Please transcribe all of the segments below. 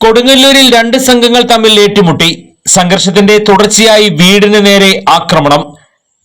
കൊടുങ്ങല്ലൂരിൽ രണ്ട് സംഘങ്ങൾ തമ്മിൽ ഏറ്റുമുട്ടി. സംഘർഷത്തിന്റെ തുടർച്ചയായി വീടിന് നേരെ ആക്രമണം.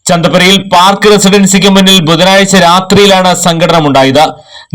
ചന്തപ്പുരയിൽ പാർക്ക് റെസിഡൻസിക്ക് മുന്നിൽ ബുധനാഴ്ച രാത്രിയിലാണ് സംഘടനമുണ്ടായത്.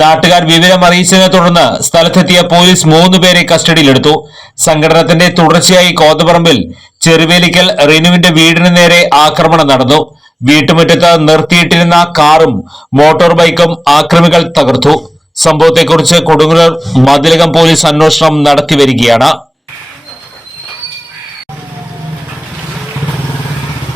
നാട്ടുകാർ വിവരം അറിയിച്ചതിനെ തുടർന്ന് സ്ഥലത്തെത്തിയ പോലീസ് മൂന്ന് പേരെ കസ്റ്റഡിയിലെടുത്തു. സംഘടനത്തിന്റെ തുടർച്ചയായി കോതപറമ്പിൽ ചെറുവേലിക്കൽ റിനുവിന്റെ വീടിന് നേരെ ആക്രമണം നടന്നു. വീട്ടുമുറ്റത്ത് നിർത്തിയിട്ടിരുന്ന കാറും മോട്ടോർ ബൈക്കും ആക്രമികൾ തകർത്തു. സംഭവത്തെക്കുറിച്ച് കൊടുങ്ങല്ലൂർ മതിലകം പോലീസ് അന്വേഷണം നടത്തി വരികയാണ്